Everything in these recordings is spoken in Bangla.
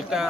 একটা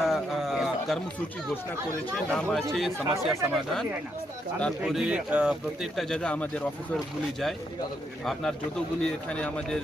কর্মসূচি ঘোষণা করেছে। নাম আছে সমস্যা সমাধান। তারপরে প্রত্যেকটা জায়গা আমাদের অফিসারগুলি যায়। আপনার যতগুলি এখানে আমাদের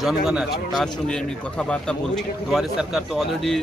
জনগণ আছে। তার সঙ্গে আমি কথাবার্তা বলছি। দুয়ারে সরকার তো অলরেডি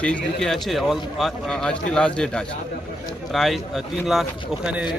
শেষ দিকে আছে অল- আজকে লাস্ট ডেট আছে। প্রায় তিন লাখ ওখানে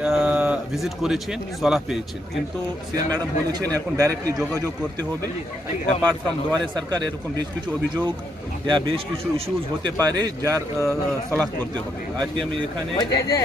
ভিজিট করেছেন সলাহ পেয়েছেন। কিন্তু সিএম ম্যাডাম বলেছেন, এখন ডাইরেক্টলি যোগাযোগ করতে হবে। অ্যাপার্ট ফ্রম দুয়ারে সরকার, এরকম বেশ কিছু অভিযোগ বা বেশ কিছু ইস্যুজ হতে পারে, যার সলাহ করতে হবে। আজকে আমি এখানে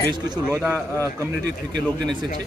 বেশ কিছু লোদা কমিউনিটি থেকে লোকজন এসেছে।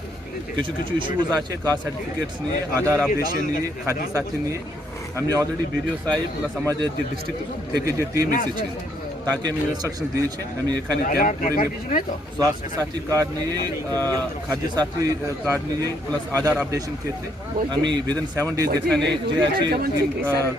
কিছু কিছু ইস্যুজ আছে কাস্ট সার্টিফিকেটস নিয়ে, আধার আপডেশন নিয়ে, খাদ্য সাথী নিয়ে আমি অলরেডি বিডিও সাহেব প্লাস আমাদের যে ডিস্ট্রিক্ট থেকে যে টিম এসেছে তাকে আমি ইনস্ট্রাকশন দিয়েছি। আমি এখানে ক্যাম্প করে নেব স্বাস্থ্য সাথী কার্ড নিয়ে খাদ্য সাথী কার্ড নিয়ে প্লাস আধার আপডেশন ক্ষেত্রে আমি উইদিন সেভেন ডেজ এখানে যে আছে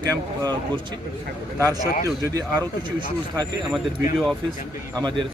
ক্যাম্প করছি। তার সত্ত্বেও যদি আরও কিছু ইস্যুস থাকে আমাদের বিডিও অফিস আমাদের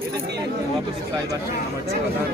সভাপতি সাহেব আছেন আমাদের প্রধান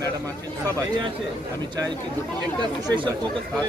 ম্যাডাম আছেন সব আছে আমি চাই কি দুটো স্পেশাল ফোকাস করে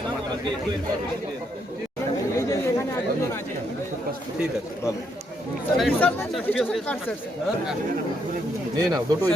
ঠিক আছে ভালো নিয়ে নাও দুটোই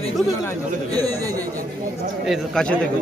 এই কাছে দেখো।